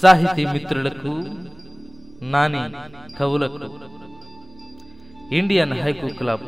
సాహితీ మిత్రులకు నాని కవులకు ఇండియన్ హైకు క్లబ్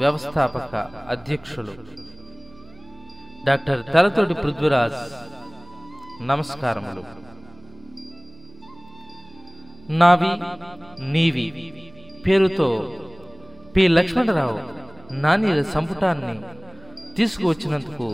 వ్యవస్థాపక అధ్యక్షులు డాక్టర్ తలతోటి పృథ్వీరాజ్ నమస్కారములు. నావి నీవి పేరుతో పి. లక్ష్మణరావు నాని సంపుటాన్ని తీసుకువచ్చినందుకు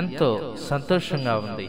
ఎంతో సంతోషంగా ఉంది.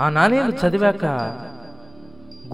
ఆ నాణ్యాలు చదివాక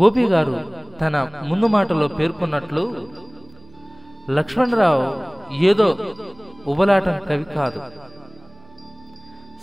గోపి గారు తన ముందు మాటలో పేర్కొన్నట్లు లక్ష్మణరావు ఏదో ఉబలాటం కవి కాదు.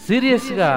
సీరియస్గా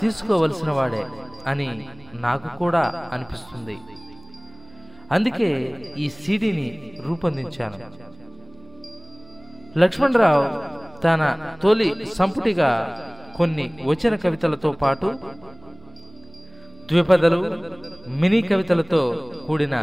తీసుకోవలసిన వాడే అని నాకు కూడా అనిపిస్తుంది. అందుకే ఈ సీడీని రూపొందించాను. లక్ష్మణరావు తన తొలి సంపుటిగా కొన్ని వచన కవితలతో పాటు ద్విపదలు మినీ కవితలతో కూడిన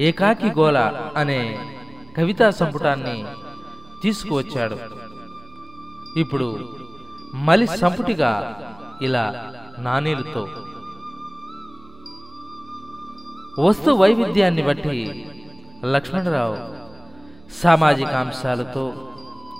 ఏకాకి గోల అనే కవితా సంపుటాన్ని తీసుకువచ్చాడు. ఇప్పుడు మలి సంపుటిగా ఇలా నాణేలతో. వస్తు వైవిధ్యాన్ని బట్టి లక్ష్మణరావు సామాజిక అంశాలతో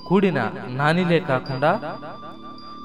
కూడిన నానీలే కాకుండా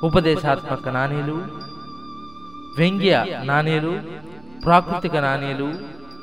ఉపదేశాత్మక నాణేలు వ్యంగ్య నాణేలు ప్రాకృతిక నాణేలు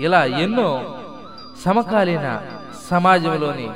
ఇలా ఎన్నో సమకాలీన సమాజంలోని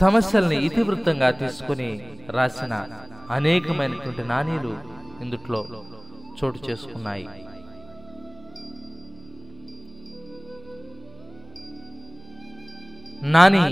సమస్యల్ని ఇతివృత్తంగా తీసుకుని రాసిన అనేకమైనటువంటి నాణేలు ఇందుట్లో చోటు చేసుకున్నాయి. నాని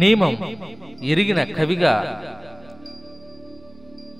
నియమం ఎరిగిన కవిగా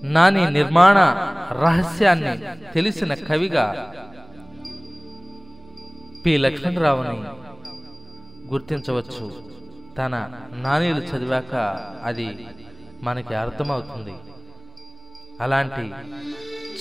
నాని నిర్మాణ రహస్యాన్ని తెలిసిన కవిగా పి. లక్ష్మణరావుని గుర్తించవచ్చు. తన నానీలు చదివాక అది మనకి అర్థమవుతుంది. అలాంటి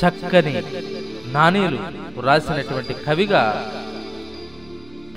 చక్కని నానీలు రాసినటువంటి కవిగా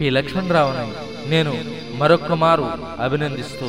పి. లక్ష్మణరావుని నేను మరొక మారు అభినందిస్తూ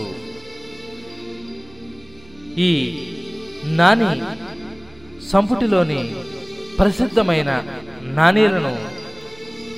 ఈ నాని సంపుటిలోని ప్రసిద్ధమైన నాణీలను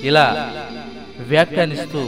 ఇలా వ్యాఖ్యానిస్తూ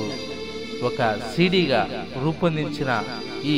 ఒక సీడీగా రూపొందించిన ఈ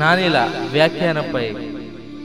నాణీల వ్యాఖ్యానంపై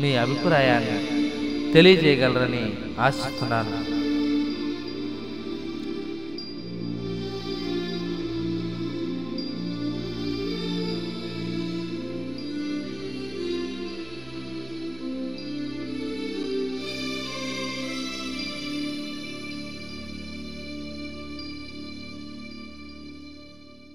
మీ అభిప్రాయాన్ని తెలియజేయగలరని ఆశిస్తున్నాను.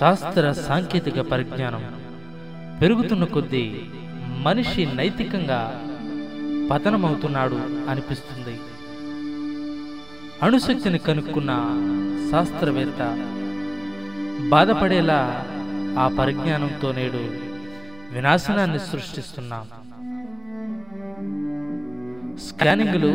శాస్త్ర సాంకేతిక పరిజ్ఞానం పెరుగుతున్న కొద్దీ మనిషి నైతికంగా పతనమవుతున్నాడు అనిపిస్తుంది. అణుశక్తిని కనుక్కున్న శాస్త్రవేత్త బాధపడేలా ఆ పరిజ్ఞానంతో నేడు వినాశనాన్ని సృష్టిస్తున్నాం. స్కానింగ్లు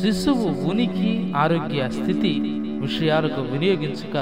శిశువు ఉనికి ఆరోగ్య స్థితి విషయాలకు వినియోగించక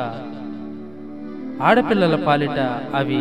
ఆడపిల్లల పాలిట అవి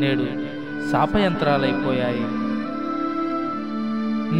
నేడు శాపయంత్రాలైపోయాయి.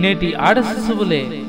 నేటి ఆడ శిశువులే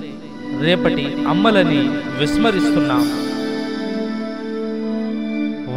రేపటి అమ్మలని విస్మరిస్తున్నాం.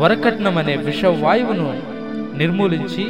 వరకట్నం అనే విషవాయువును నిర్మూలించి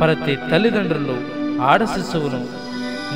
ప్రతి తల్లిదండ్రులు ఆడ శిశువును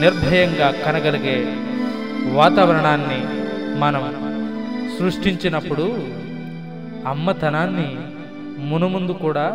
నిర్భయంగా కనగలిగే వాతావరణాన్ని మనం సృష్టించినప్పుడు అమ్మతనాన్ని మునుముందు కూడా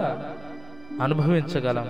అనుభవించగలం.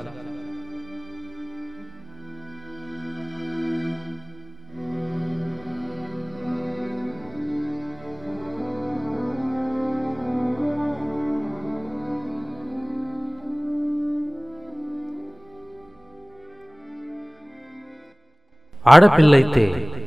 ఆడపిల్లైతే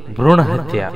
భ్రూణ హత్య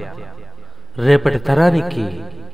రేపటి తరానికి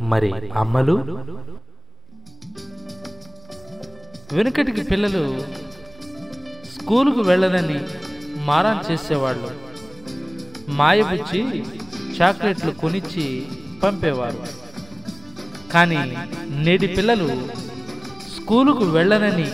మరి అమ్మలు? వెనుకటికి పిల్లలు స్కూలుకు వెళ్ళదని మారాన్ చేసేవాళ్ళు. మాయబుచ్చి చాక్లెట్లు కొనిచ్చి పంపేవారు. కానీ నేటి పిల్లలు స్కూలుకు వెళ్ళనని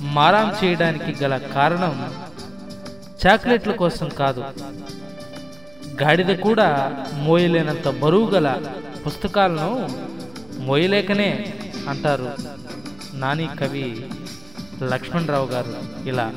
మారాం చేయడానికి గల కారణం చాక్లెట్ల కోసం కాదు. గాడిద కూడా మోయలేనంత బరువు గల పుస్తకాలను మోయలేకనే అంటారు. నాని కవి లక్ష్మణరావు గారు ఇలా.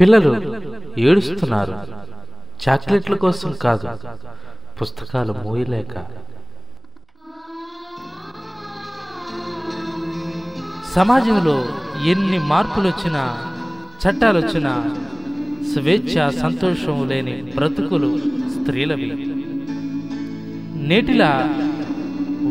పిల్లలు ఏడుస్తున్నారు. చాక్లెట్ల కోసం కాదు పుస్తకాలు మోయలేక. సమాజంలో ఎన్ని మార్పులు వచ్చినా చట్టాలు వచ్చినా స్వేచ్ఛ సంతోషం లేని బ్రతుకులు స్త్రీలవి. నేటిలా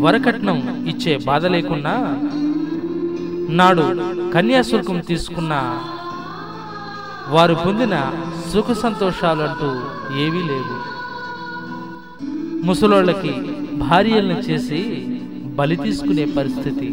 వరకట్నం ఇచ్చే బాధ లేకున్నా నాడు కన్యాశుల్కం తీసుకున్న వారు పొందిన సుఖ సంతోషాలు అంటూ ఏవీ లేవు. ముసలోళ్ళకి భార్యలను చేసి బలి తీసుకునే పరిస్థితి.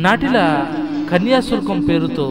నాటిలా కన్యాశుల్కం పేరుతో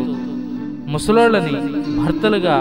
ముసలోళ్ళని భర్తలుగా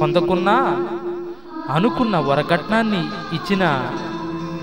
పొందకున్నా అనుకున్న వరకట్నాన్ని ఇచ్చిన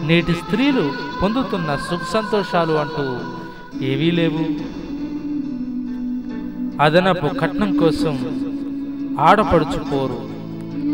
నేటి స్త్రీలు పొందుతున్న సుఖ సంతోషాలు అంటూ ఏవీ లేవు. అదనపు కట్నం కోసం ఆడపడుచుకోరు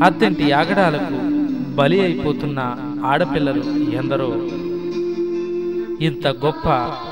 అత్తింటి ఆగడాలకు బలి అయిపోతున్న ఆడపిల్లలు ఎందరో. ఇంత గొప్ప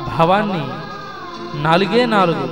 భావాన్ని నాలుగే నాలుగు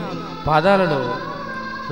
పాదాలలో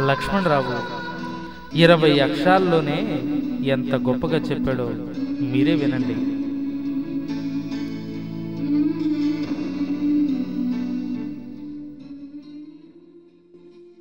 లక్ష్మణరావు ఇరవై అక్షరాల్లోనే ఎంత గొప్పగా చెప్పాడో మీరే వినండి.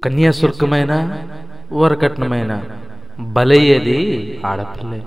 కన్యాశుల్కమైన వరకట్నమైన బలయ్యేది ఆడపిల్లే.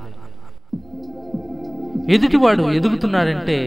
ఎదుటివాడు ఎదుగుతున్నాడంటే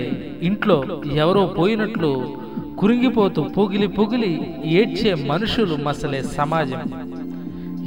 ఇంట్లో ఎవరో పోయినట్లు కురింగిపోతూ పొగిలి పొగిలి ఏడ్చే మనుషులు మసలే సమాజం.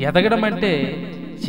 ఎదగడం అంటే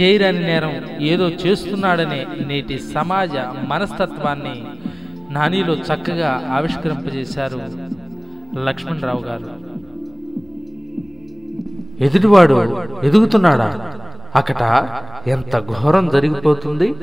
చేయరని నేరం ఏదో చేస్తున్నాడనే నేటి సమాజ మనస్తత్వాన్ని నానీలో చక్కగా ఆవిష్కరింపజేశారు లక్ష్మణరావు గారు. ఎదుటివాడు ఎదుగుతున్నాడా? అక్కడ ఎంత ఘోరం జరిగిపోతుంది?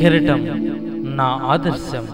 కెరటం నా ఆదర్శం.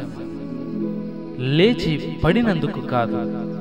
లేచి పడినందుకు కాదు.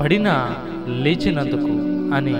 పడినా లేచినందుకు అని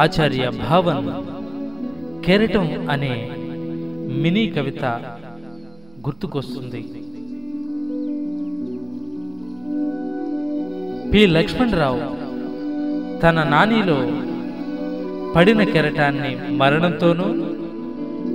ఆచార్య భావన్ కెరటం అనే మినీ కవిత గుర్తుకొస్తుంది. పి. లక్ష్మణరావు తన నానిలో పడిన కెరటాన్ని మరణంతోనూ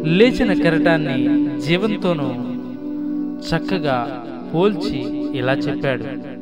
లేచిన కెరటాన్ని జీవంతోనూ చక్కగా పోల్చి ఇలా చెప్పాడు.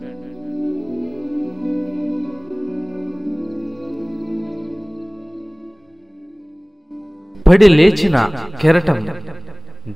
పడి లేచిన కెరటం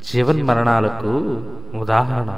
జీవన్మరణాలకు ఉదాహరణ.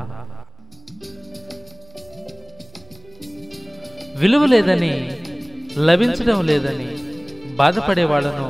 విలువ లేదని లభించడం లేదని బాధపడేవాళ్ళను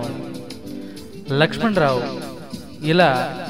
లక్ష్మణరావు ఇలా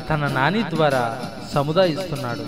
తన నాని ద్వారా సముదాయిస్తున్నాడు.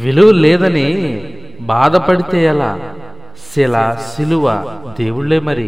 విలువ లేదని బాధపడితే ఎలా? శిల శిలువ దేవుళ్ళే మరి.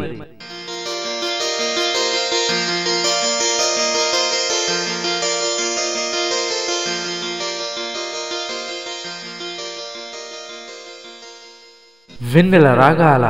వెన్నెల రాగాల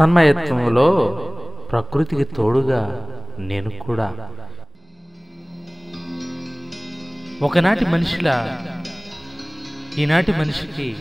తన్మయత్వంలో ప్రకృతికి తోడుగా నేను కూడా. ఒకనాటి మనిషిలా ఈనాటి మనిషికి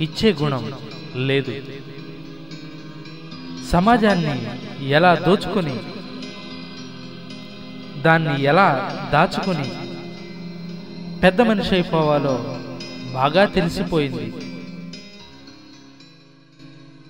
ఇచ్చే గుణం లేదు. సమాజాన్ని ఎలా దోచుకొని దాన్ని ఎలా దాచుకొని పెద్ద మనిషి అయిపోవాలో బాగా తెలిసిపోయింది.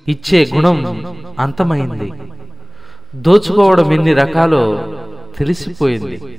ఇచ్చే గుణం అంతమైంది. దోచుకోవడం ఎన్ని రకాలో తెలిసిపోయింది.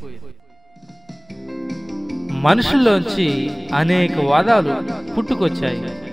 మనుషుల్లోంచి అనేక వాదాలు పుట్టుకొచ్చాయి.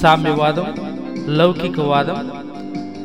సామ్యవాదం లౌకికవాదం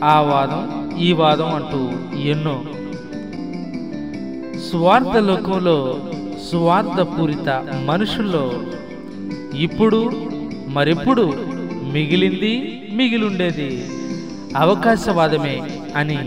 ఆ వాదం ఈ వాదం అంటూ ఎన్నో. స్వార్థ లోకంలో స్వార్థపూరిత మనుషుల్లో ఇప్పుడు మరెప్పుడు మిగిలింది మిగిలుండేది అవకాశవాదమే అని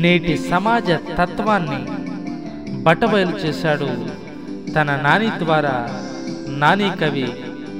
నేటి సమాజ తత్వాన్ని బట్టబయలు చేశాడు తన నాని ద్వారా నాని కవి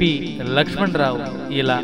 పి. లక్ష్మణరావు. ఇలా.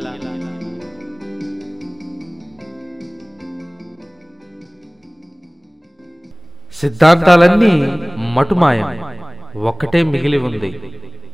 సిద్ధాంతాలన్నీ మటుమాయం. ఒక్కటే మిగిలి ఉంది.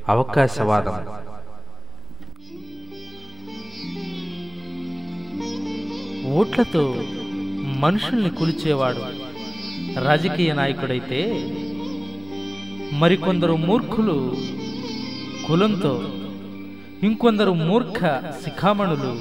అవకాశవాదం. ఓట్లతో మనుషుల్ని కొలిచేవాడు రాజకీయ నాయకుడైతే మరికొందరు మూర్ఖులు కులంతో ఇంకొందరు మూర్ఖ శిఖామణులు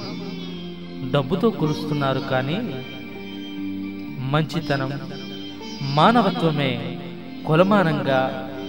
డబ్బుతో కురుస్తున్నారు కానీ మంచితనం మానవత్వమే కొలమానంగా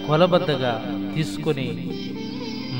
కొలబద్దగా తీసుకొని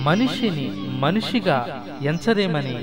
మనిషిని మనిషిగా ఎంచరేమని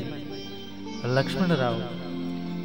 లక్ష్మణరావు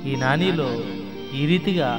ఈ నానిలో ఈ రీతిగా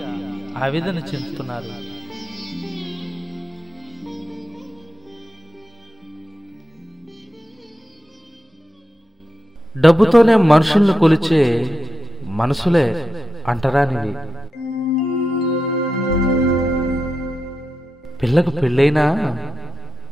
ఆవేదన చెందుతున్నారు. డబ్బుతోనే మనుషుల్ని కొలిచే మనసులే అంటరానివి. పిల్లకు పెళ్ళైనా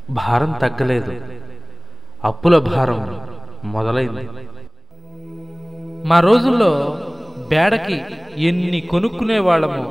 భారం తగ్గలేదు. అప్పుల భారం మొదలైంది. మా రోజుల్లో బేడకి ఎన్ని కొనుక్కునేవాళ్ళము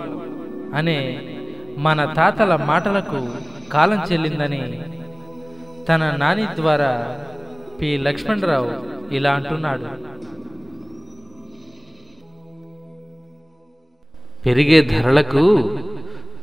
అనే మన తాతల మాటలకు కాలం చెల్లిందని తన నాని ద్వారా పి లక్ష్మణరావు ఇలా అంటున్నాడు. పెరిగే ధరలకు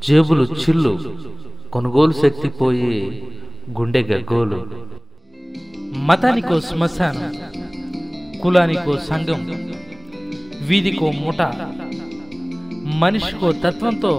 జేబులు చిల్లు కొనుగోలు శక్తి పోయి గుండె గగ్గోలు. మతానికో శ్మశానం కులానికో సంఘం వీధికో ముఠ మనిషికో తత్వంతో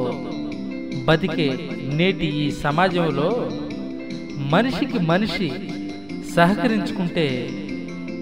బతికే నేటి ఈ సమాజంలో మనిషికి మనిషి సహకరించుకుంటే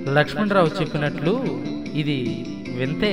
లక్ష్మణరావు చెప్పినట్లు ఇది వింతే.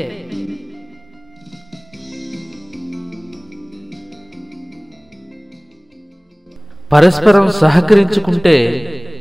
పరస్పరం సహకరించుకుంటే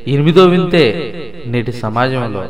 ఎనిమిదో వింతే నేటి సమాజంలో.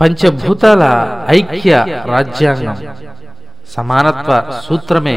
పంచభూతాల ఐక్య రాజ్యాంగం సమానత్వ సూత్రమే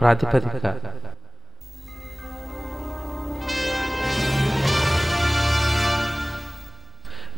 ప్రాతిపదిక.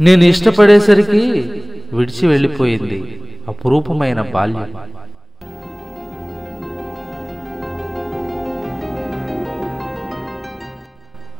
నేను ఇష్టపడేసరికి విడిచి వెళ్ళిపోయింది. అపురూపమైన బాల్యం.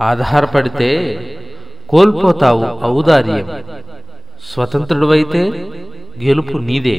ఆధారపడితే కోల్పోతావు ఔదార్యం. స్వతంత్రుడువైతే గెలుపు నీదే.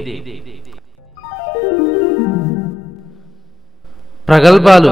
ప్రగల్భాలు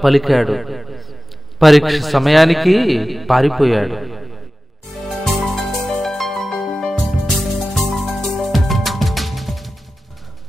పలికాడు. పరీక్ష సమయానికి పారిపోయాడు.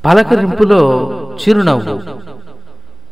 పలకరింపులో చిరునవ్వు.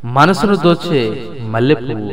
మనసును దోచే మల్లెపువ్వు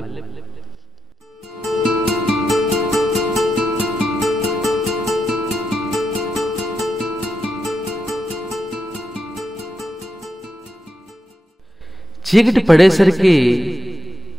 చీకటి పడేసరికి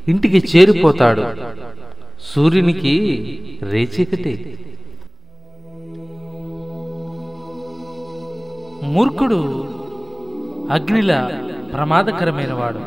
ఇంటికి చేరిపోతాడు. సూర్యునికి రేచీకటి మూర్ఖుడు అగ్నిలా ప్రమాదకరమైనవాడు.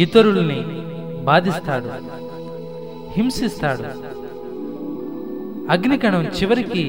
ఇతరుల్ని బాధిస్తాడు. హింసిస్తాడు. అగ్నికణం చివరికి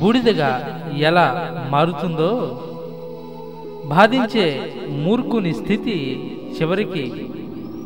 బూడిదగా ఎలా మారుతుందో బాధించే మూర్ఖుని స్థితి చివరికి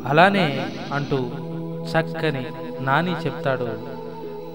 అలానే అంటూ చక్కని నాని చెప్తాడు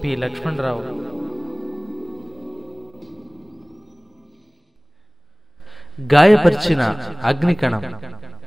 పి లక్ష్మణరావు. గాయపరిచిన అగ్నికణం.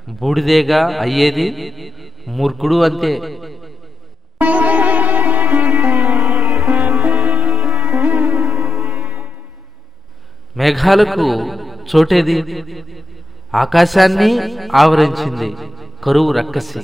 బూడిదేగా అయ్యేది మూర్ఖుడు అంతే. మేఘాలకు చోటేది. ఆకాశాన్ని ఆవరించింది కరువు రక్కసి.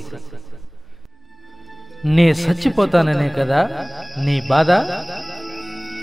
నే చచ్చిపోతాననే కదా నీ బాధ?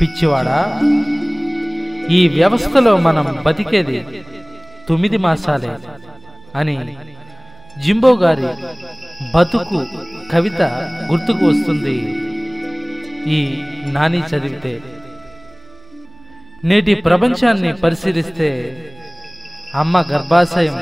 పిచ్చివాడా? ఈ వ్యవస్థలో మనం బతికేది తొమ్మిది మాసాలే అని జింబో గారి బతుకు కవిత గుర్తుకు వస్తుంది ఈ నాని చదివితే. నేటి ప్రపంచాన్ని పరిశీలిస్తే అమ్మ గర్భాశయం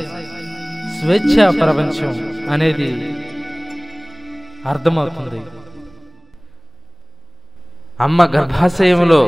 స్వేచ్ఛ ప్రపంచం అనేది అర్థమవుతుంది. అమ్మ గర్భాశయంలో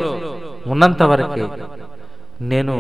ఉన్నంత వరకే నేను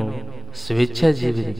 స్వేచ్ఛాజీవిని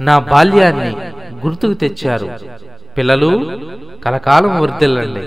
నా బాల్యాన్ని గుర్తుకు తెచ్చారు. పిల్లలు కలకాలం వర్దిల్లండి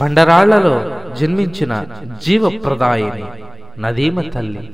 బండరాళ్ళలో జన్మించిన జీవప్రదాయిని నదీమ తల్లి.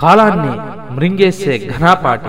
కాలాన్ని మృంగేసే ఘనాపాటి.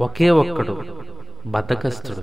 ఒకే ఒక్కడు బద్దకస్తుడు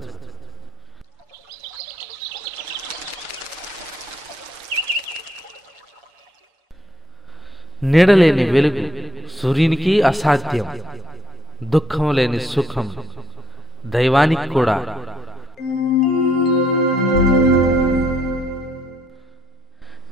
నీడలేని వెలుగు సూర్యునికి అసాధ్యం. దుఃఖం లేని సుఖం దైవానికి కూడా.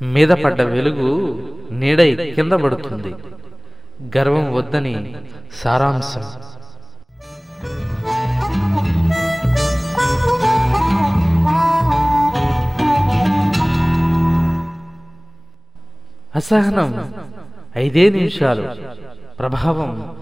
మీద పడ్డ వెలుగు నీడై కింద పడుతుంది. గర్వం వద్దని సారాంశం. అసహనం. ఐదే నిమిషాలు. ప్రభావం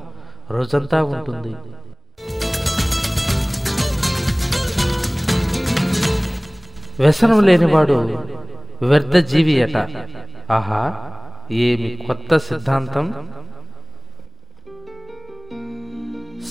రోజంతా ఉంటుంది. వ్యసనం లేనివాడు వ్యర్థ జీవి అట. ఆహా ఏమి కొత్త సిద్ధాంతం?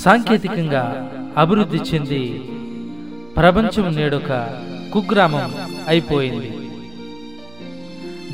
సాంకేతికంగా అభివృద్ధి చెంది ప్రపంచం నేడొక కుగ్రామం అయిపోయింది.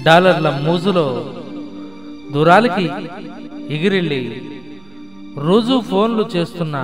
డాలర్ల మోజులో దూరాలకి ఎగిరెళ్ళి రోజూ ఫోన్లు చేస్తున్న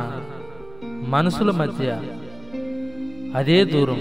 మనసుల మధ్య అదే దూరం.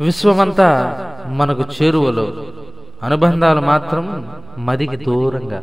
విశ్వమంతా మనకు చేరువలో అనుబంధాలు మాత్రం మదికి దూరంగా.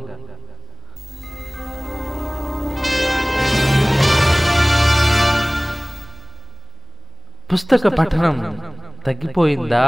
పుస్తక పఠనం తగ్గిపోయిందా?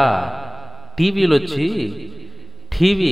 టీవీలు వచ్చి టీవీ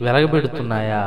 వెలగబెడుతున్నాయా?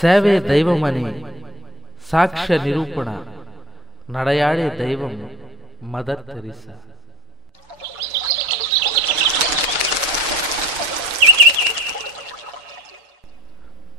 సేవే దైవమని సాక్ష్య నిరూపణ. నడయాడే దైవం మదర్ తెరిసా.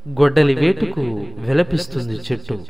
గొడ్డలి వేటుకు విలపిస్తుంది చెట్టు.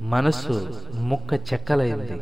మనసు ముక్క చెక్కలైంది.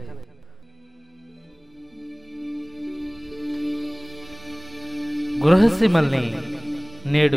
గృహసీమల్ని నేడు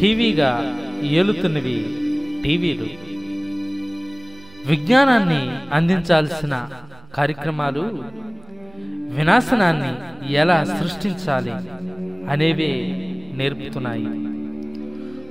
టీవీగా ఏలుతున్నవి టీవీలు. విజ్ఞానాన్ని అందించాల్సిన కార్యక్రమాలు వినాశనాన్ని ఎలా సృష్టించాలి అనేవే నేర్పుతున్నాయి.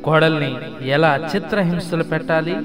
కోడల్ని ఎలా చిత్రహింసలు పెట్టాలి?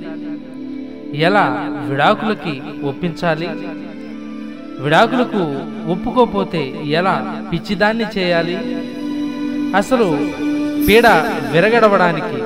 ఎలా విడాకులకి ఒప్పించాలి? విడాకులకు ఒప్పుకోపోతే ఎలా పిచ్చిదాన్ని చేయాలి? అసలు పీడ విరగడవడానికి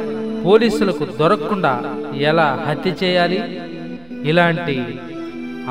పోలీసులకు దొరకకుండా ఎలా హత్య చేయాలి? ఇలాంటి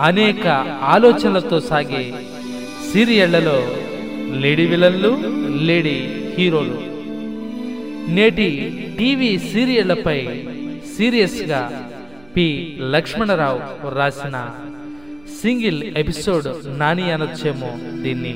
అనేక ఆలోచనలతో సాగే సీరియళ్ళలో లేడీ విలన్లు లేడీ హీరోలు నేటి టీవీ సీరియళ్ళపై సీరియస్గా పి. లక్ష్మణరావు రాసిన సింగిల్ ఎపిసోడ్ నాని అనొచ్చేమో దీన్ని.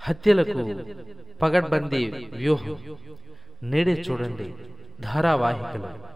హత్యలకు పగడ్బందీ వ్యూహం. నేడే చూడండి ధారావాహికలు.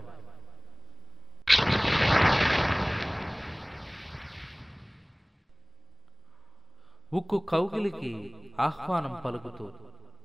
ఉక్కు కౌగిలికి ఆహ్వానం పలుకుతూ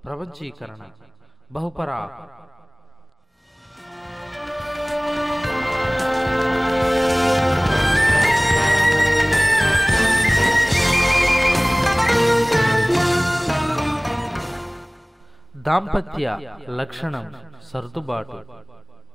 ప్రపంచీకరణ. బహుపరా. దాంపత్య లక్షణం సర్దుబాటు.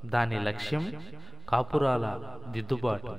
దాని లక్ష్యం కాపురాల దిద్దుబాటు.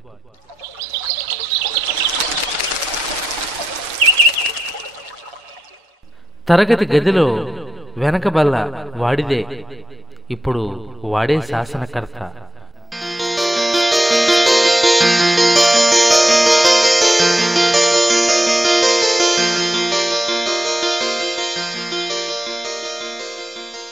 తరగతి గదిలో వెనక బల్ల వాడిదే. ఇప్పుడు వాడే శాసనకర్త.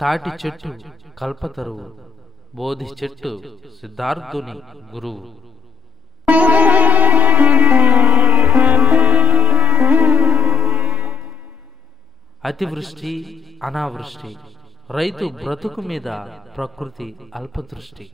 తాటి చెట్టు కల్పతరువు బోధి చెట్టు సిద్ధార్థుని గురువు. అతివృష్టి అనావృష్టి. రైతు బ్రతుకు మీద ప్రకృతి అల్పదృష్టి.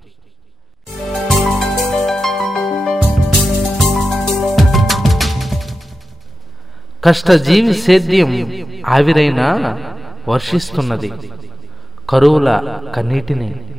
కష్టజీవి సేద్యం ఆవిరైనా వర్షిస్తున్నది. కరువుల కన్నీటిని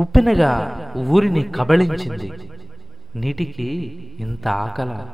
ఉప్పెనగా ఊరిని కబళించింది. నీటికి ఇంత ఆకల.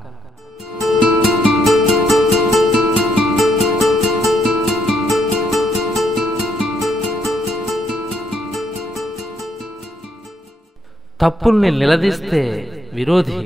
తప్పుల్ని నిలదీస్తే విరోధి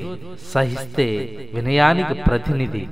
సహిస్తే వినయానికి ప్రతినిధి.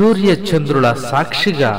సూర్య చంద్రుల సాక్షిగా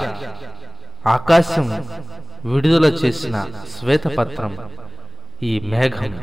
ఆకాశం విడుదల చేసిన శ్వేతపత్రం ఈ మేఘం.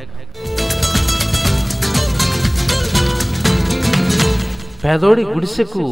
పేదోడి గుడిసెకు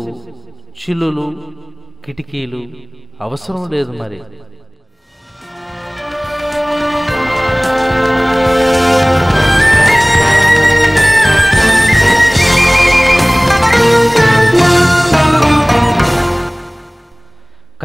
చిల్లులు కిటికీలు అవసరం లేదు మరి.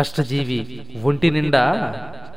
కష్టజీవి ఒంటి నిండా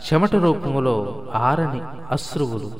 చెమట రూపములో ఆరని అశ్రువులు.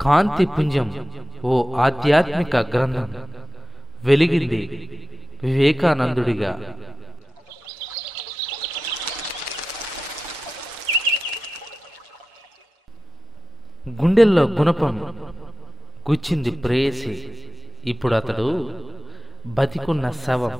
కాంతి పుంజం ఓ ఆధ్యాత్మిక గ్రంథం. వెలిగింది వివేకానందుడిగా. గుండెల్లో గుణపం గుచ్చింది ప్రేయసి. ఇప్పుడు అతడు బతికున్న శవం.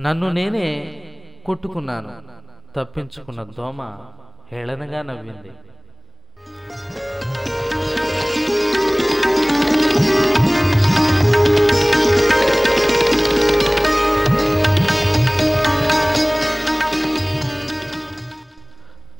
నన్ను నేనే కొట్టుకున్నాను. తప్పించుకున్న దోమ హేళనగా నవ్వింది.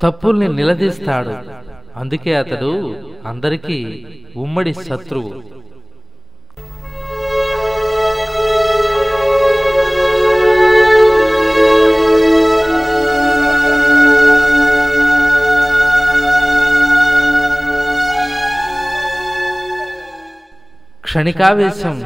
తప్పుల్ని నిలదీస్తాడు. అందుకే అతడు అందరికీ ఉమ్మడి శత్రువు. క్షణికావేశం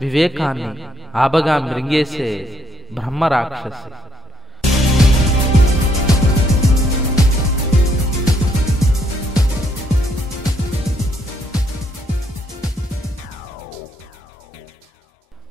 వివేకాన్ని ఆబగా మృంగేసే బ్రహ్మ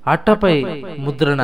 అట్టపై ముద్రణ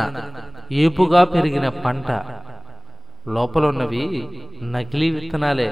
ఏపుగా పెరిగిన పంట. లోపలున్నవి నకిలీ విత్తనాలే.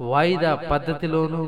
వాయిదా పద్ధతిలోను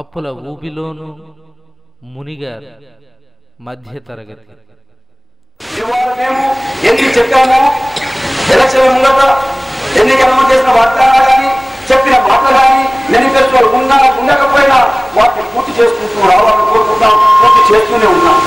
అప్పుల ఊబిలోను మునిగారు మధ్య తరగతి ఇవాళ ఎలక్షన్ ముంగట ఎన్నికల ముందు చేసిన వాగ్దానాలు కానీ చెప్పిన మాటలు కానీ మేనిఫెస్టోలు ఉన్నా ఉండకపోయినా వాటిని పూర్తి చేసుకుంటూ రావాలని కోరుకుంటాం పూర్తి చేస్తూనే ఉన్నాం.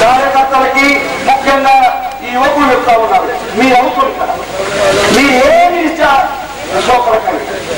కార్యకర్తలకి ముఖ్యంగా ఈ యువకులు చెప్తా ఉన్నారు. మీ అవుతుంటారు మీరు ఏమి ఇచ్చారు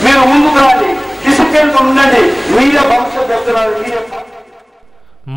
మీరు ముందుకు రండి. డిసిప్లిన్ ఉండండి. మీరే భవిష్యత్తు చెప్తున్నారు మీరే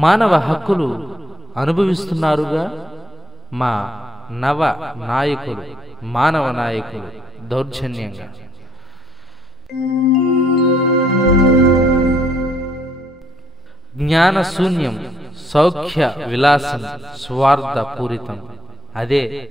మానవ హక్కులు అనుభవిస్తున్నారుగా మా నవ నాయకులు మానవ నాయకులు దౌర్జన్యంగా. జ్ఞాన శూన్యం సౌఖ్య విలాసం స్వార్థ పూరితం అదే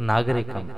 నాగరికం.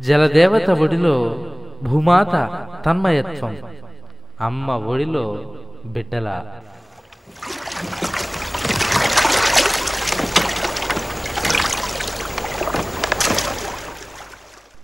జలదేవత ఒడిలో భూమాత తన్మయత్వం. అమ్మ ఒడిలో బిడ్డల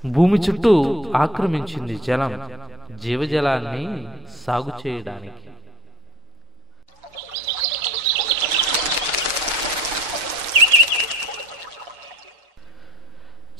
భూమి చుట్టూ ఆక్రమించింది జలం జీవజలాన్ని సాగు చేయడానికి.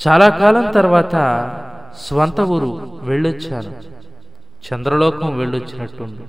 చాలా కాలం తర్వాత స్వంత ఊరు వెళ్ళొచ్చాను. చంద్రలోకం వెళ్ళొచ్చినట్టుండు.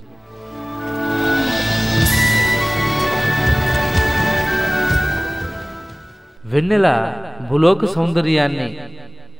వెన్నెల భూలోక సౌందర్యాన్ని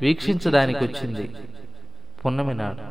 వీక్షించడానికి వచ్చింది. పున్నమి నాడు.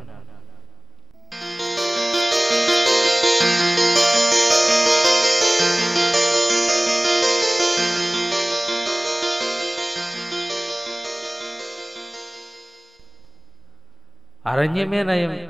అరణ్యమే నయం.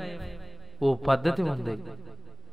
ఓ పద్ధతి ఉంది.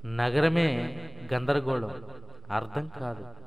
నగరమే గందరగోళం. అర్థం కాదు.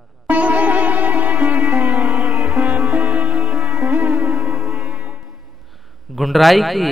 గుండ్రాయికి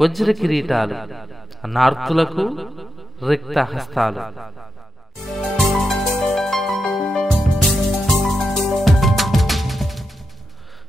వజ్ర కిరీటాలు నార్తులకు రిక్త హస్తాలు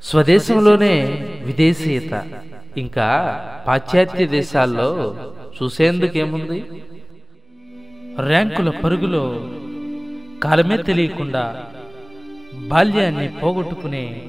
స్వదేశంలోనే విదేశీయత ఇంకా పాశ్చాత్య దేశాల్లో చూసేందుకేముంది? ర్యాంకుల పరుగులో కాలమే తెలియకుండా బాల్యాన్ని పోగొట్టుకునే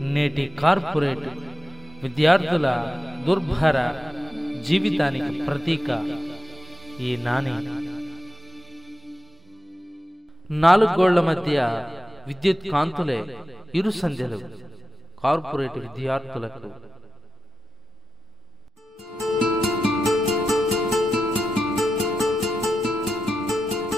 నేటి కార్పొరేట్ విద్యార్థుల దుర్భర జీవితానికి ప్రతీక ఈ నాని. నాలుగు గోళ్ళ మధ్య విద్యుత్ కాంతులే ఇరు సంధ్యలు. కార్పొరేట్ విద్యార్థులకు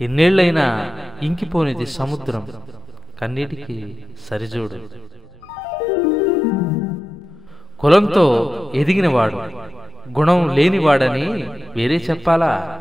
ఎన్నేళ్ళైనా ఇంకిపోనిది సముద్రం. కన్నీటికి సరిజోడు. కులంతో ఎదిగినవాడు గుణం లేనివాడని వేరే చెప్పాలా?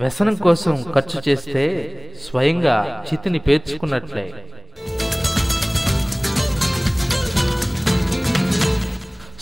వ్యసనం కోసం ఖర్చు చేస్తే స్వయంగా చితిని పేర్చుకున్నట్లే.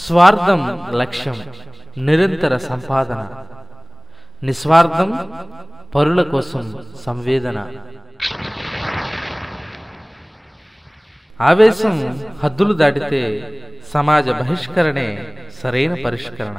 స్వార్థం లక్ష్యం నిరంతర సంపాదన. నిస్వార్థం పరుల కోసం సంవేదన. ఆవేశం హద్దులు దాటితే సమాజ బహిష్కరణే సరైన పరిష్కరణ.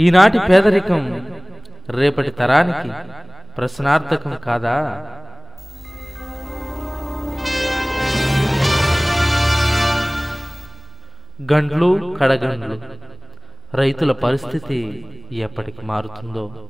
ఈనాటి పేదరికం రేపటి తరానికి ప్రశ్నార్థకం కాదా? గండ్లు కడగండ్లు. రైతుల పరిస్థితి ఎప్పటికి మారుతుందో?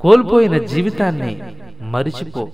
కోల్పోయిన జీవితాన్ని మరిచిపో.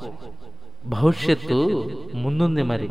భవిష్యత్తు ముందుంది మరి.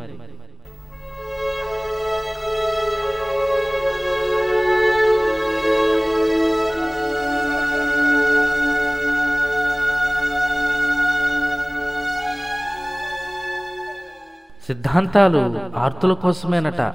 సిద్ధాంతాలు ఆర్తుల కోసమేనట.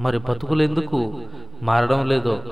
మరి బతుకులెందుకు మారడం లేదో.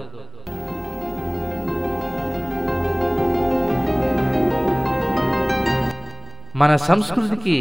మన సంస్కృతికి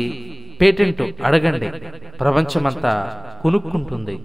పేటెంట్ అడగండి. ప్రపంచమంతా కొనుక్కుంటుంది.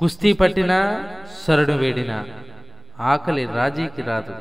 కుస్తీ పట్టినా శరణు వేడినా ఆకలి రాజీకి రాదు.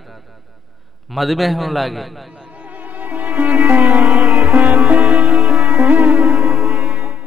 మధుమేహంలాగే.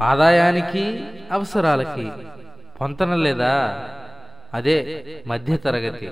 ఆదాయానికి అవసరాలకి పొంతన లేదా? అదే మధ్యతరగతి.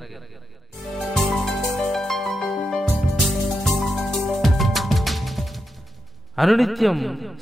అనునిత్యం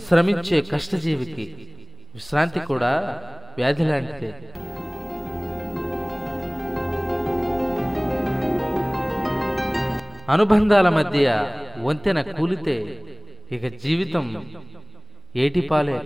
శ్రమించే కష్టజీవికి విశ్రాంతి కూడా వ్యాధి లాంటిదే. అనుబంధాల మధ్య వంతెన కూలితే ఇక జీవితం ఏటిపాలే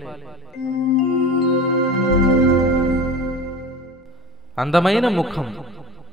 అందమైన ముఖం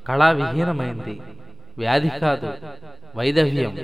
కళావిహీనమైంది. వ్యాధి కాదు వైదవ్యం.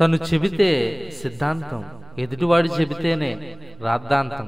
తను చెబితే సిద్ధాంతం ఎదుటివాడు చెబితేనే రాద్ధాంతం.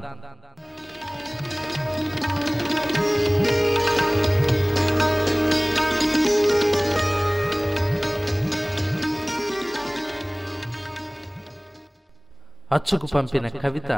అచ్చుకు పంపిన కవిత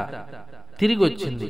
తిరిగి వచ్చింది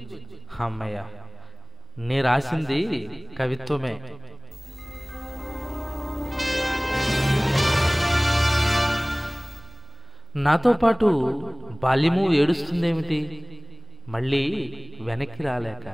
అమ్మయ్య నీ రాసింది కవిత్వమే. నాతో పాటు బాల్యము ఏడుస్తుందేమిటి? మళ్ళీ వెనక్కి రాలేక.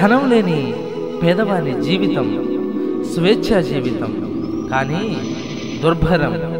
ధనం లేని పేదవాని జీవితం స్వేచ్ఛా జీవితం. కానీ దుర్భరం.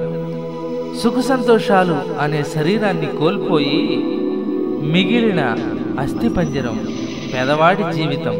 సుఖ సంతోషాలు అనే శరీరాన్ని కోల్పోయి మిగిలిన అస్థిపంజరం పేదవాడి జీవితం.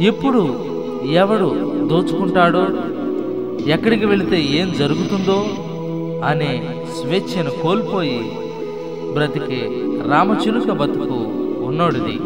ఎప్పుడు ఎవడు దోచుకుంటాడో ఎక్కడికి వెళితే ఏం జరుగుతుందో అనే స్వేచ్ఛను కోల్పోయి బ్రతికే రామచిలుక బతుకు ఉన్నోడిది.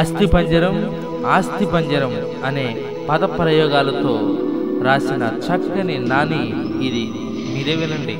అస్థి పంజరం ఆస్తి పంజరం అనే పద ప్రయోగాలతో రాసిన చక్కని నాని ఇది మీరే వినండి.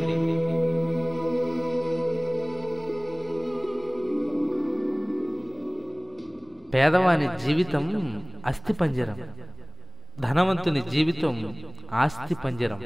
పేదవాని జీవితం అస్థి పంజరం ధనవంతుని జీవితం ఆస్తి పంజరం.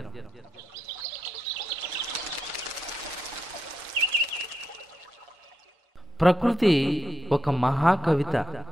ప్రకృతి ఒక మహాకవిత.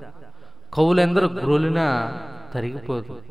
కవులెందరూ గ్రోలినా తరిగిపోదు.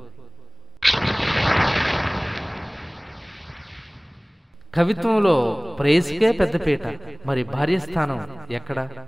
కవిత్వంలో ప్రేయసికే పెద్దపీట. మరి భార్య స్థానం ఎక్కడ?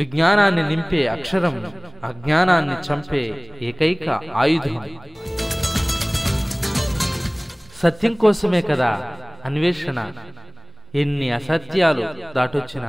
విజ్ఞానాన్ని నింపే అక్షరం అజ్ఞానాన్ని చంపే ఏకైక ఆయుధం. సత్యం కోసమే కదా అన్వేషణ. ఎన్ని అసత్యాలు దాటొచ్చిన.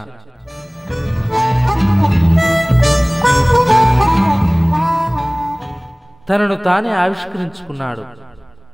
తనను తానే ఆవిష్కరించుకున్నాడు.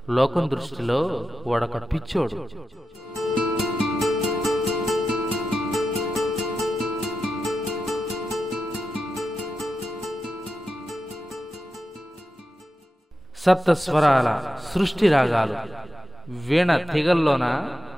లోకం దృష్టిలో వాడొక పిచ్చోడు. సప్తస్వరాల సృష్టి రాగాలు వీణ తిగల్లోన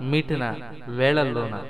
మీటిన వేళల్లోన.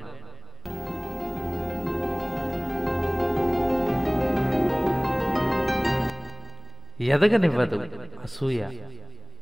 ఎదగనివ్వదు అసూయ.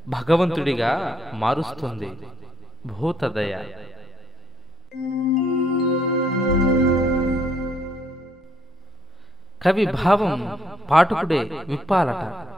భగవంతుడిగా మారుస్తుంది భూతదయ. కవి భావం పాఠకుడే విప్పాలట.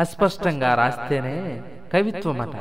అస్పష్టంగా రాస్తేనే కవిత్వమట.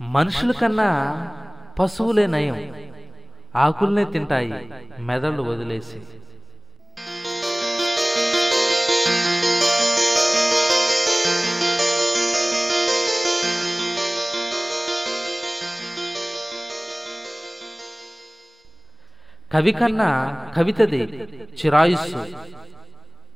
మనుషుల కన్నా పశువులే నయం. ఆకుల్నే తింటాయి మెదళ్ళు వదిలేసి. కవి కన్నా కవితది చిరాయుస్సు.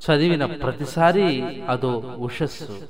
చదివిన ప్రతిసారి అదో ఉషస్సు.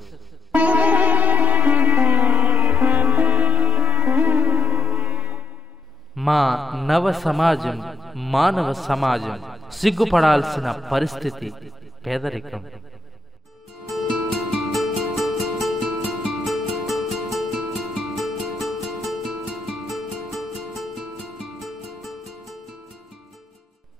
మా నవ సమాజం మానవ సమాజం సిగ్గుపడాల్సిన పరిస్థితి పేదరికం.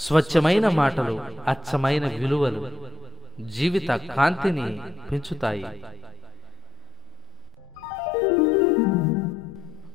స్వచ్ఛమైన మాటలు అచ్చమైన విలువలు జీవిత కాంతిని పెంచుతాయి.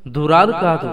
దూరాలు కాదు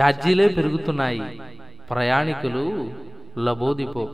ఛార్జీలే పెరుగుతున్నాయి. ప్రయాణికులు లబోదిపో.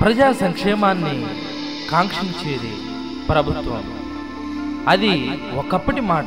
ప్రజా సంక్షేమాన్ని కాంక్షించేది ప్రభుత్వం. అది ఒకప్పటి మాట.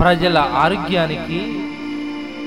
ప్రజల ఆరోగ్యానికి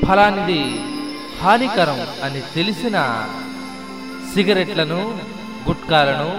ఫలానిది హానికరం అని తెలిసిన సిగరెట్లను గుట్కాలను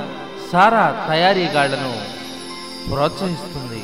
సారా తయారీగాళ్ళను ప్రోత్సహిస్తుంది.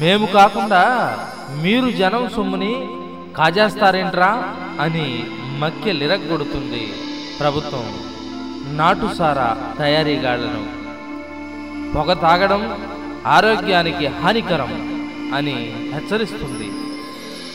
మేము కాకుండా మీరు జనం సొమ్ముని కాజేస్తారేంట్రా అని మక్కె లిరగొడుతుంది ప్రభుత్వం నాటుసారా తయారీగాళ్ళను. పొగ తాగడం ఆరోగ్యానికి హానికరం అని హెచ్చరిస్తుంది.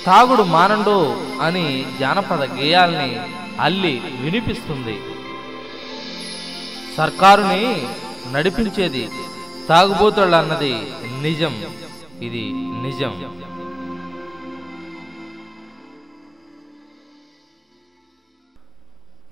తాగుడు మానండు అని జానపద గేయాల్ని అల్లి వినిపిస్తుంది. సర్కారుని నడిపించేది తాగుబోతుళ్ళన్నది నిజం. ఇది నిజం.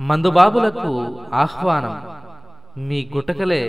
మందుబాబులకు ఆహ్వానం మీ గుటకలే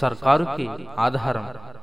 సర్కారుకి ఆధారం.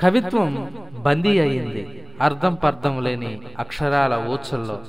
కవిత్వం బందీ అయింది. అర్థం పర్థం లేని అక్షరాల ఊచల్లో.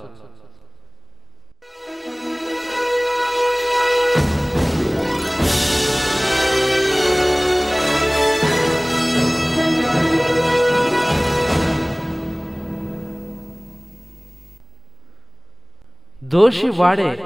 దోషి వాడే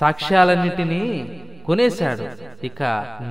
సాక్ష్యాలన్నిటినీ కొనేశాడు. ఇక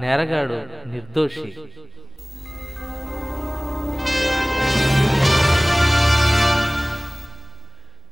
నేరగాడు నిర్దోషి.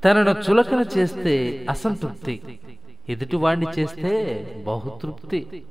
తనను చులకన చేస్తే అసంతృప్తి. ఎదుటివాణ్ణి చేస్తే బహుతృప్తి.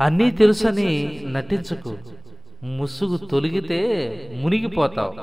అన్నీ తెలుసని నటించకు. ముసుగు తొలిగితే మునిగిపోతావు.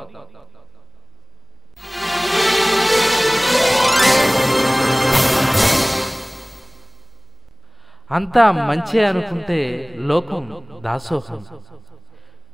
అంతా మంచి అనుకుంటే లోకం దాసోహం.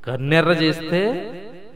కన్నెర్ర చేస్తే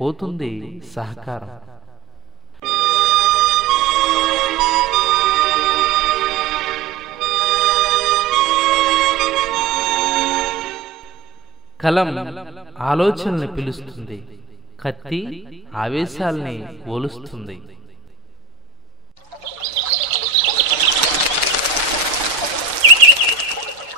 పోతుంది సహకారం. కలం ఆలోచనల్ని పిలుస్తుంది. కత్తి ఆవేశాల్ని ఓలుస్తుంది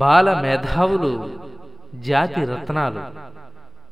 బాల మేధావులు జాతి రత్నాలు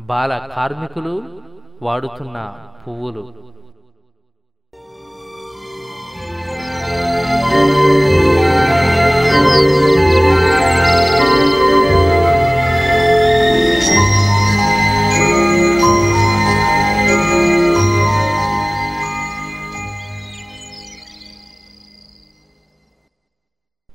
బాల కార్మికులు వాడుతున్న పువ్వులు.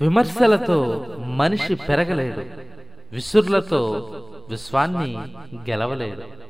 విమర్శలతో మనిషి పెరగలేడు. విసురులతో విశ్వాన్ని గెలవలేడు.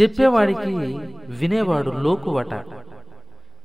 చెప్పేవాడికి వినేవాడు లోకువట.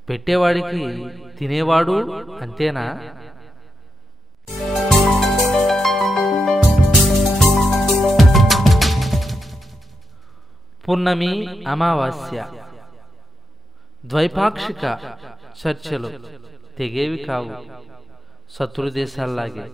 పెట్టేవాడికి తినేవాడు అంతేనా? పున్నమి అమావాస్య. ద్వైపాక్షిక చర్చలు తెగేవి కావు. శత్రు దేశాల్లాగే.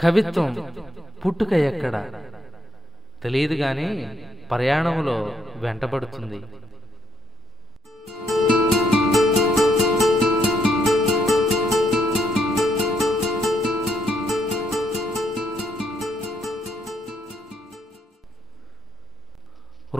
కవిత్వం పుట్టుక ఎక్కడ? తెలియదు గాని ప్రయాణంలో వెంటబడుతుంది.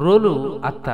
రోలు అత్త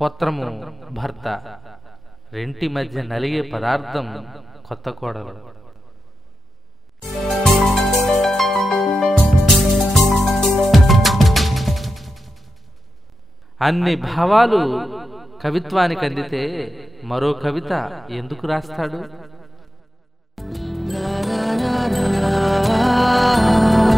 పొత్రము భర్త రెంటి మధ్య నలిగే పదార్థం కొత్త కోడలు. అన్ని భావాలు కవిత్వానికి అందితే మరో కవిత ఎందుకు రాస్తాడు?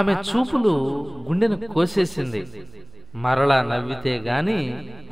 ఆమె చూపులు గుండెను కోసేసింది. మరలా నవ్వితే గాని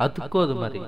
అతుక్కోదు మరి.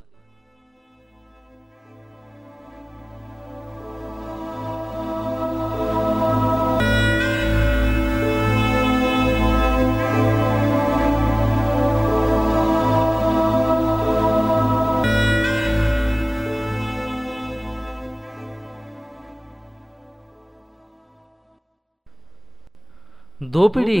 దోపిడీ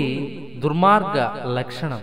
దుర్మార్గ లక్షణం.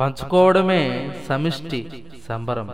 పంచుకోవడమే సమిష్టి సంబరం.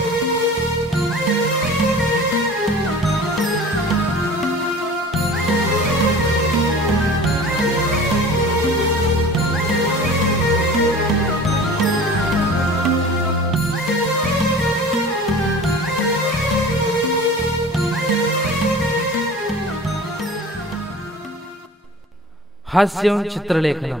హాస్యం చిత్రలేఖనం.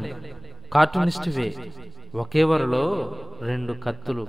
కార్టూనిస్ట్ వే ఒకే వరలో రెండు కత్తులు.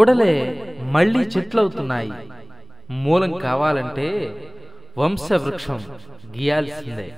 ఓడలే మళ్ళీ చెట్లవుతున్నాయి. మూలం కావాలంటే వంశవృక్షం గీయాల్సిందే.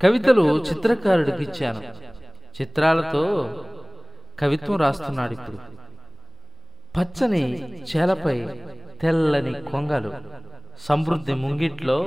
కవితలు చిత్రకారుడికి ఇచ్చాను చిత్రాలతో కవిత్వం రాస్తున్నాడు ఇప్పుడు పచ్చని చేలపై తెల్లని కొంగలు సమృద్ధి ముంగిట్లో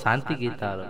శాంతి గీతాలు.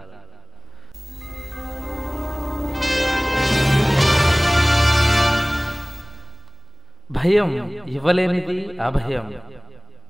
భయం ఇవ్వలేనిది అభయం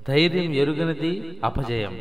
ధైర్యం ఎరుగనిది అపజయం.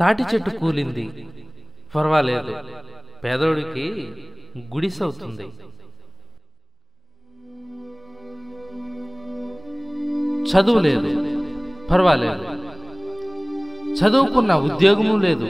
తాటి చెట్టు కూలింది పర్వాలేదు. పేదోడికి గుడిసవుతుంది చదువు లేదు. పర్వాలేదు. చదువుకున్న ఉద్యోగము లేదు.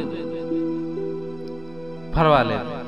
పర్వాలేదు.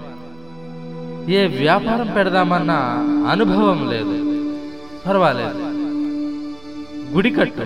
ఏ వ్యాపారం పెడదామన్న అనుభవం లేదు. పర్వాలేదు. గుడి కట్టు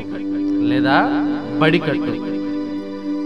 లేదా బడి కట్టు.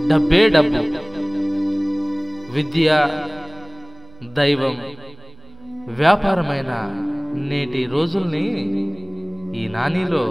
డబ్బే డబ్బు. విద్య దైవం వ్యాపారమైన నేటి రోజుల్ని ఈ నానిలో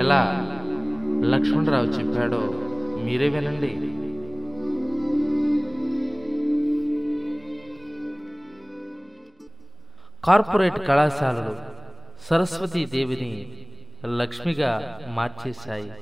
ఎలా లక్ష్మణరావు చెప్పాడో మీరే వినండి. కార్పొరేట్ కళాశాలలు సరస్వతీ దేవిని లక్ష్మిగా మార్చేశాయి.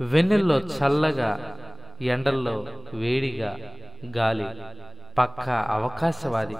వెన్నెల్లో చల్లగా ఎండల్లో వేడిగా గాలి పక్క అవకాశవాది.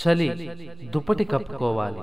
చలి దుప్పటి కప్పుకోవాలి.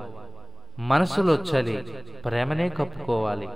మనసులో చలి ప్రేమనే కప్పుకోవాలి.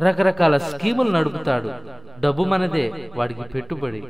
రకరకాల స్కీములు నడుపుతాడు. డబ్బు మనదే వాడికి పెట్టుబడి.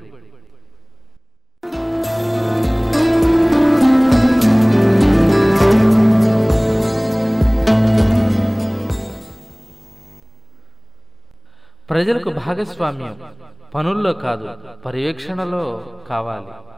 ప్రజలకు భాగస్వామ్యం పనుల్లో కాదు పర్యవేక్షణలో కావాలి.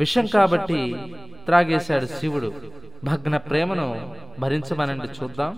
విషం కాబట్టి త్రాగేశాడు శివుడు. భగ్న ప్రేమను భరించమనండి చూద్దాం.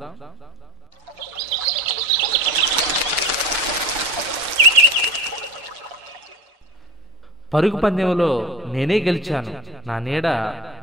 పరుగు పందెంలో నేనే గెలిచాను. నా నీడ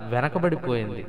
వెనకబడిపోయింది.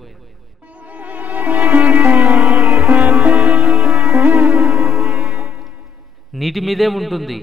నీటి మీదే ఉంటుంది.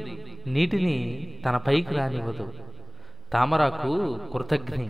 నీటిని తన పైకి రానివ్వదు. తామరాకు కృతజ్ఞి.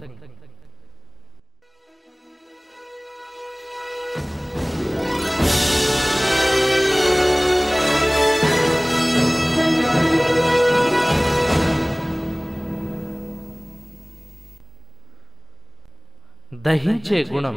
దహించే గుణం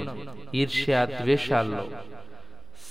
ఈర్ష్య ద్వేషాల్లో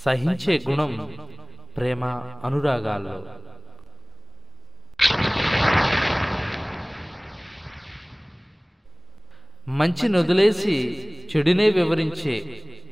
సహించే గుణం ప్రేమ అనురాగాల్లో. మంచి నొదిలేసి చెడునే వివరించే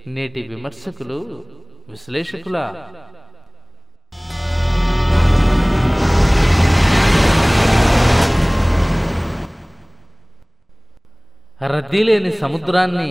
నేటి విమర్శకులు విశ్లేషకుల. రద్దీ లేని సముద్రాన్ని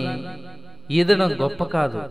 ఈదడం గొప్ప కాదు.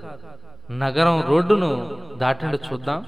నగరం రోడ్డును దాటండి చూద్దాం.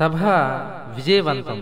సభ విజయవంతం.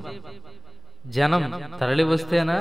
జనం తరలి వస్తేనా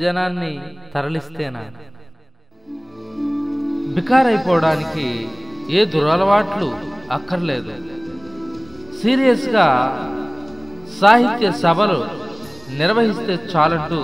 జనాన్ని తరలిస్తేనా? బికారైపోవడానికి ఏ దురలవాట్లు అక్కర్లేదు. సీరియస్గా సాహిత్య సభలు నిర్వహిస్తే చాలంటూ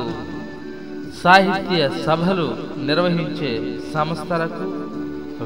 సాహిత్య సభలు నిర్వహించే సంస్థలకు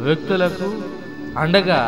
వ్యక్తులకు అండగా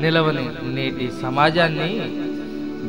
నిలవని నేటి సమాజాన్ని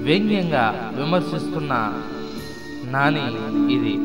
వ్యంగ్యంగా విమర్శిస్తున్న నాని ఇది.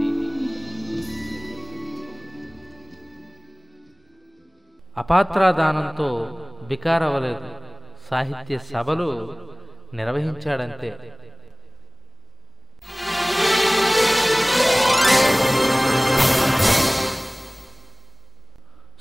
అపాత్రాదానంతో బికారవలేదు సాహిత్య సభలు నిర్వహించాడంతే.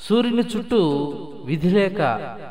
సూర్యుని చుట్టూ విధిలేక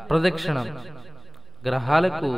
ప్రదక్షిణం. గ్రహాలకు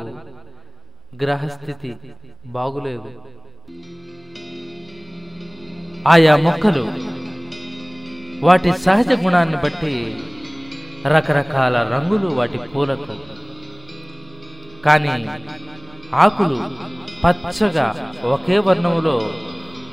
గ్రహస్థితి బాగులేదు. ఆయా మొక్కలు వాటి సహజ గుణాన్ని బట్టి రకరకాల రంగులు వాటి పూలకు. కానీ ఆకులు పచ్చగా ఒకే వర్ణములో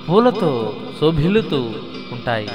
పూలతో శోభిల్లుతూ ఉంటాయి.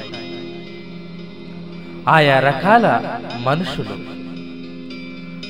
ఆయా రకాల మనుషులు.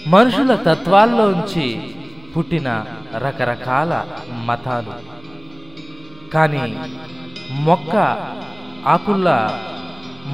మనుషుల తత్వాల్లోంచి పుట్టిన రకరకాల మతాలు. కానీ మొక్క ఆకుల్లా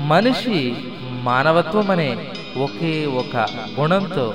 మనిషి మానవత్వం అనే ఒకే ఒక గుణంతో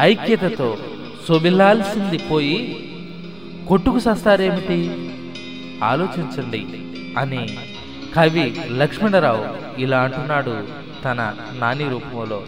ఐక్యతతో శోభిల్లాల్సింది పోయి కొట్టుకు సస్తారేమిటి? ఆలోచించండి అని కవి లక్ష్మణరావు ఇలా అంటున్నాడు తన నాని రూపంలో.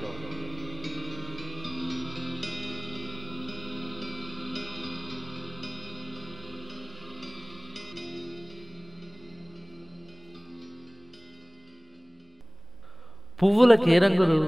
పువ్వుల కేరంగులు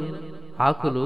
ఆకులు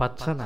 పచ్చన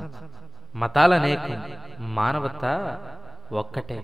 మతాలనేకం మానవత ఒక్కటే.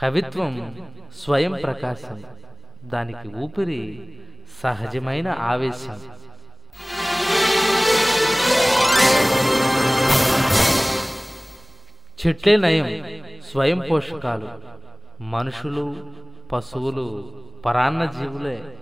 కవిత్వం స్వయం ప్రకాశం దానికి ఊపిరి సహజమైన ఆవేశం. చెట్లే నయం స్వయం పోషకాలు. మనుషులు పశువులు పరాన్న జీవులే.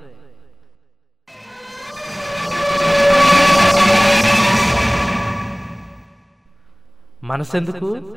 మనసెందుకు?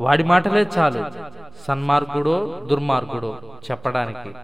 వాడి మాటలే చాలు. సన్మార్గుడో దుర్మార్గుడో చెప్పడానికి.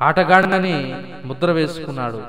ఆటగాడినని ముద్ర వేసుకున్నాడు.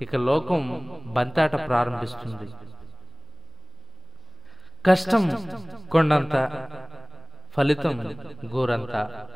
ఇక లోకం బంతాట ప్రారంభిస్తుంది. కష్టం కొండంత ఫలితం గోరంత.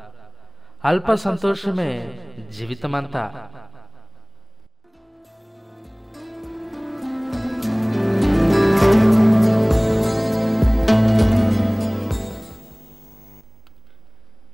అల్ప సంతోషమే జీవితమంతా.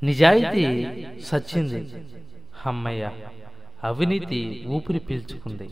నిజాయితీ సచ్చింది. హమ్మయ్య అవినీతి ఊపిరి పీల్చుకుంది.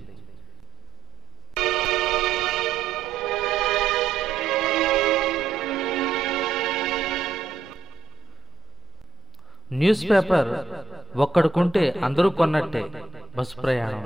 న్యూస్ పేపర్ ఒక్కడుకుంటే అందరూ కొన్నట్టే బస్సు ప్రయాణం.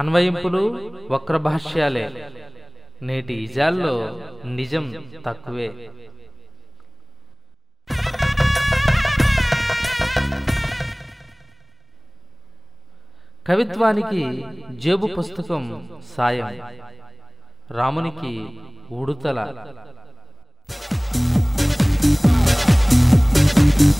అన్వయింపులు వక్రభాష్యాలే. నేటి ఇజాల్లో నిజం తక్కువే. కవిత్వానికి జేబు పుస్తకం సాయం. రామునికి ఉడుతల.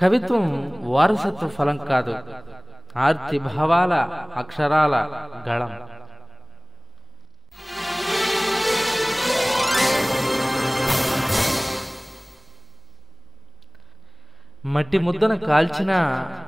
కవిత్వం వారసత్వ ఫలం కాదు. ఆర్తి భావాల అక్షరాల గళం. మట్టి ముద్దను కాల్చినా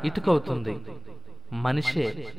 ఇటుకవుతుంది. మనిషే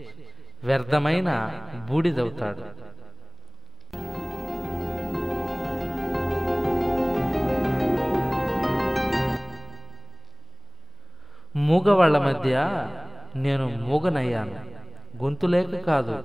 వ్యర్థమైన బూడిదవుతాడు. మూగవాళ్ళ మధ్య నేను మూగనయ్యాను. గొంతు లేక కాదు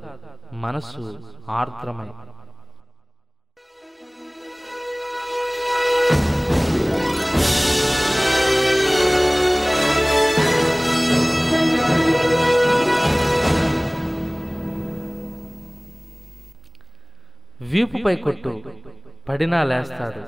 మనస్సు ఆర్ద్రమై. వీపుపై కొట్టు పడినా లేస్తాడు.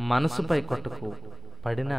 మనసుపై కొట్టుకు పడినా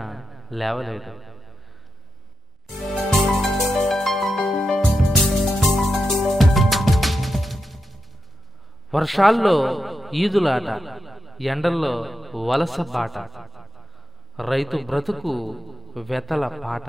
లేవలేడు. వర్షాల్లో ఈదులాట ఎండల్లో వలస పాట రైతు బ్రతుకు వెతల పాట.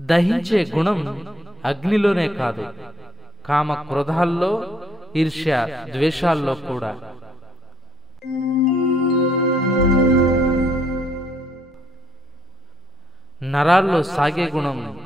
దహించే గుణం అగ్నిలోనే కాదు కామ క్రోధాల్లో ఈర్ష్య ద్వేషాల్లో కూడా. నరాల్లో సాగే గుణం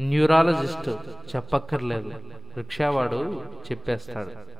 న్యూరాలజిస్ట్ చెప్పక్కర్లేదు రిక్షావాడు చెప్పేస్తాడు.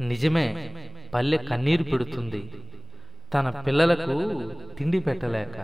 నిజమే పల్లె కన్నీరు పెడుతుంది. తన పిల్లలకు తిండి పెట్టలేక.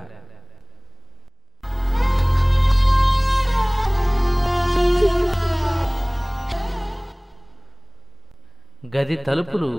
గది తలుపులు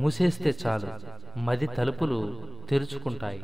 మూసేస్తే చాలు. మది తలుపులు తెరుచుకుంటాయి.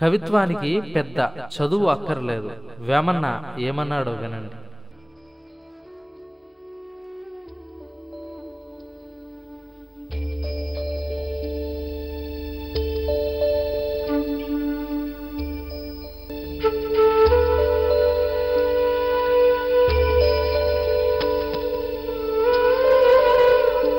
కవిత్వానికి పెద్ద చదువు అక్కర్లేదు. వేమన్న ఏమన్నాడో వినండి.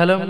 కలం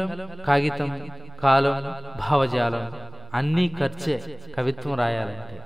కాగితం కాలం భావజాలం అన్నీ ఖర్చే కవిత్వం రాయాలంటే.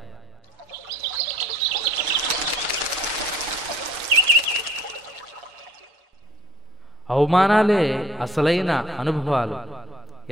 అవమానాలే అసలైన అనుభవాలు.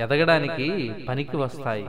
ఎదగడానికి పనికి వస్తాయి.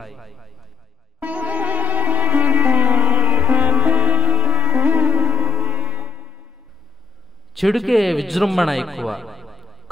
చెడుకే విజృంభణ ఎక్కువ.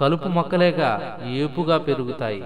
కలుపు మొక్కలేగా ఏపుగా పెరుగుతాయి.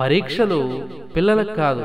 పరీక్షలు పిల్లలకు కాదు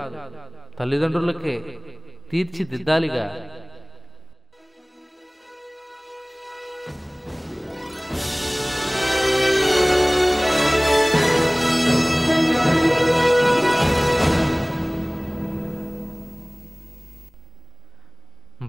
తల్లిదండ్రులకే తీర్చిదిద్దాలిగా.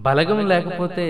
బలగం లేకపోతే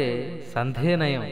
సంధేనయం.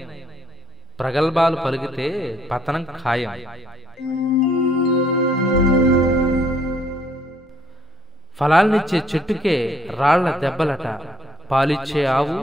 ప్రగల్భాలు పలికితే పతనం ఖాయం. ఫలాల్నిచ్చే చెట్టుకే రాళ్ళ దెబ్బలట. పాలిచ్చే ఆవు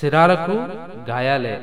శిరాలకు గాయాలే.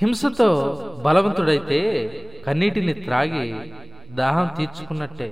హింసతో బలవంతుడైతే కన్నీటిని త్రాగి దాహం తీర్చుకున్నట్టే.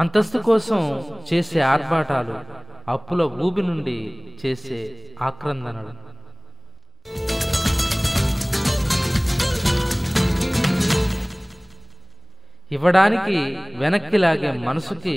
అంతస్తు కోసం చేసే ఆర్భాటాలు అప్పుల ఊబి నుండి చేసే ఆక్రందనలు. ఇవ్వడానికి వెనక్కి లాగే మనసుకి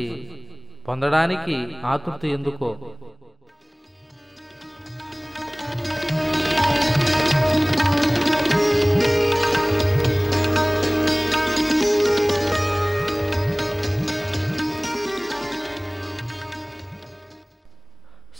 పొందడానికి ఆతృత ఎందుకో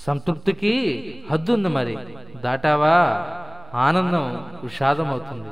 సంతృప్తికి హద్దుంది మరి. దాటావా? ఆనందం విషాదమవుతుంది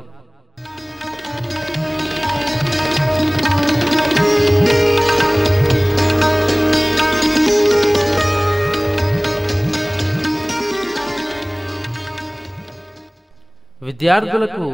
విద్యార్థులకు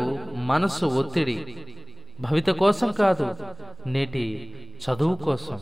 మనసు ఒత్తిడి భవిత కోసం కాదు నేటి చదువు కోసం.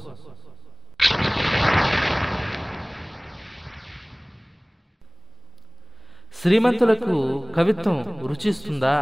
శ్రీమంతులకు కవిత్వం రుచిస్తుందా?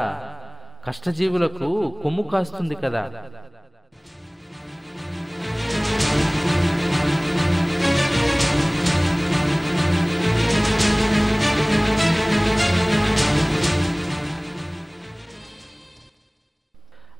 కష్టజీవులకు కొమ్ము కాస్తుంది కదా.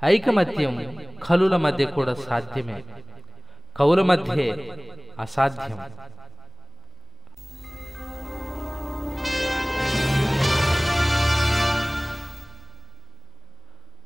ఐకమత్యం కలుల మధ్య కూడా సాధ్యమే. కవుల మధ్య అసాధ్యం.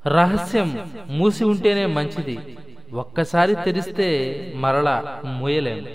రహస్యం మూసి ఉంటేనే మంచిది. ఒక్కసారి తెరిస్తే మరలా మూయలేం.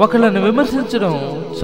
ఒకళ్ళను విమర్శించడం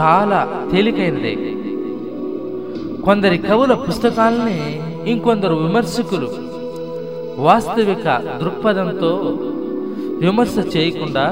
చాలా తేలికైనదే. కొందరి కవుల పుస్తకాల్ని ఇంకొందరు విమర్శకులు వాస్తవిక దృక్పథంతో విమర్శ చేయకుండా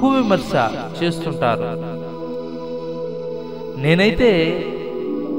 కువిమర్శ చేస్తుంటారు. నేనైతే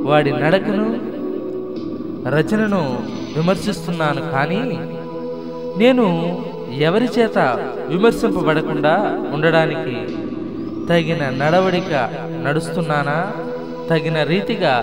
వాడి నడకను రచనను విమర్శిస్తున్నాను కానీ నేను ఎవరి చేత విమర్శింపబడకుండా ఉండడానికి తగిన నడవడిక నడుస్తున్నానా తగిన రీతిగా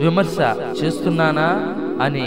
విమర్శ చేస్తున్నానా అని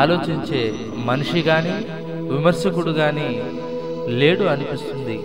ఆలోచించే మనిషి గాని విమర్శకుడు గాని లేడు అనిపిస్తుంది.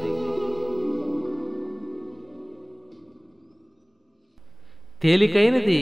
తేలికైనది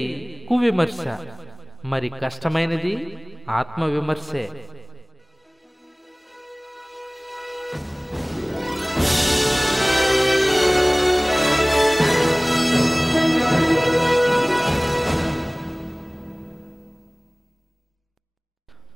కువిమర్శ మరి కష్టమైనది ఆత్మవిమర్శే.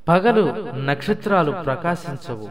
పగలు నక్షత్రాలు ప్రకాశించవు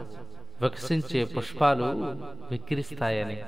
వికసించే పుష్పాలు విక్రిస్తాయని.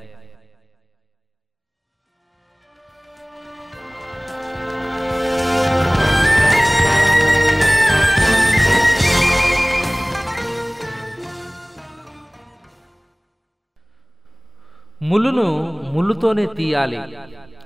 ములును ముళ్ళుతోనే తీయాలి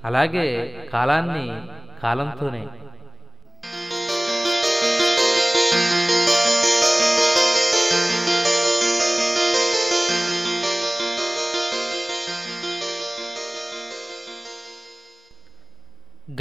అలాగే కాలాన్ని కాలంతోనే.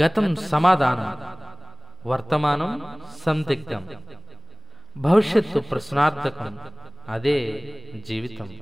గతం సమాధానం. వర్తమానం సందిగ్ధం. భవిష్యత్తు ప్రశ్నార్థకం. అదే జీవితం.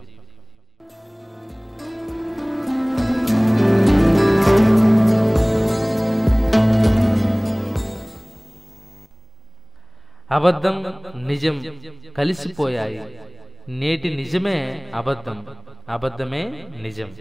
అబద్ధం నిజం కలిసిపోయాయి. నేటి నిజమే అబద్ధం. అబద్ధమే నిజం.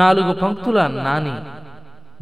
నాలుగు పంక్తుల నాని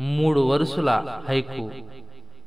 మూడు వరుసల హైకు.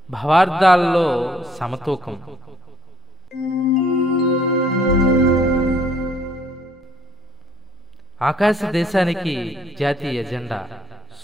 భవార్ధాల్లో సమతూకం. ఆకాశ దేశానికి జాతీయ జెండా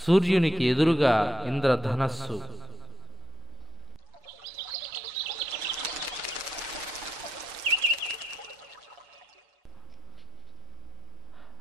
సూర్యునికి ఎదురుగా ఇంద్రధనస్సు.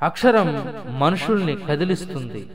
అక్షరం మనుషుల్ని కదిలిస్తుంది.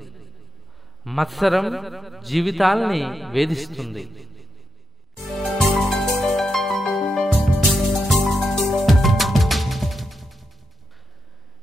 మత్సరం జీవితాల్ని వేధిస్తుంది.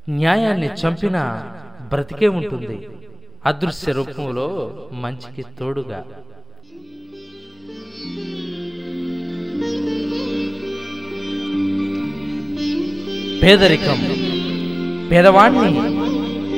న్యాయాన్ని చంపిన బ్రతికే ఉంటుంది. అదృశ్య రూపంలో మంచికి తోడుగా. పేదరికం పేదవాణ్ణి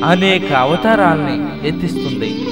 అనేక అవతారాల్ని ఎత్తిస్తుంది.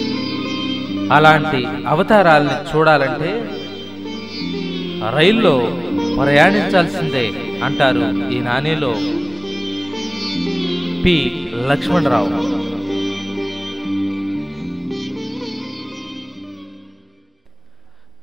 అలాంటి అవతారాల్ని చూడాలంటే రైల్లో ప్రయాణించాల్సిందే అంటారు ఈ నాణేలో పి. లక్ష్మణరావు.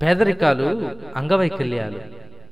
పేదరికాలు అంగవైకల్యాలు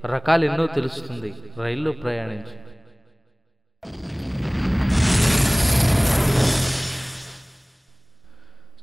రకాలెన్నో తెలుస్తుంది రైల్లో ప్రయాణించి.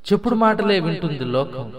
చెప్పుడు మాటలే వింటుంది లోకం.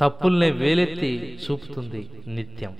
తప్పుల్నే వేలెత్తి చూపుతుంది నిత్యం.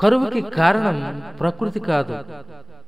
కరువుకి కారణం ప్రకృతి కాదు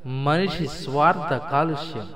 మనిషి స్వార్థ కాలుష్యం.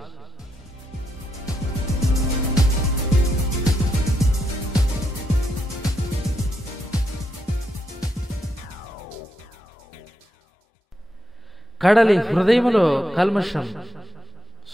కడలి హృదయములో కల్మషం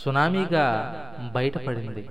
సునామీగా బయటపడింది.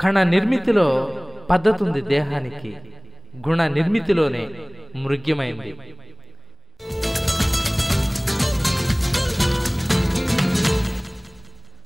కణ నిర్మితిలో పద్ధతుంది దేహానికి గుణ నిర్మితిలోనే మృగ్యమైంది.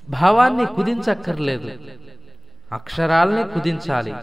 భావాన్ని కుదించక్కర్లేదు. అక్షరాల్ని కుదించాలి.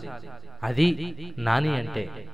అది నాని అంటే.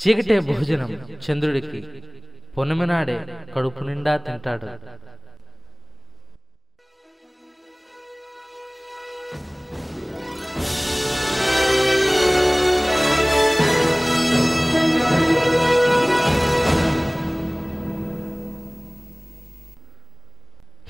చీకటే భోజనం చంద్రుడికి. పొన్నమినాడే కడుపు నిండా తింటాడు.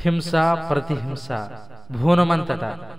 హింస ప్రతిహింస భూనమంతటా.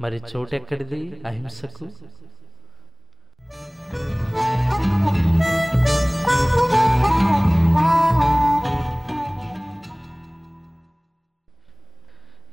మరి చోటెక్కడిది అహింసకు?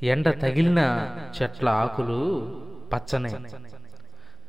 ఎండ తగిలిన చెట్ల ఆకులు పచ్చనే.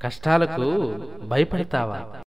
కష్టాలకు భయపడతావా?